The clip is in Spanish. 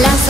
Las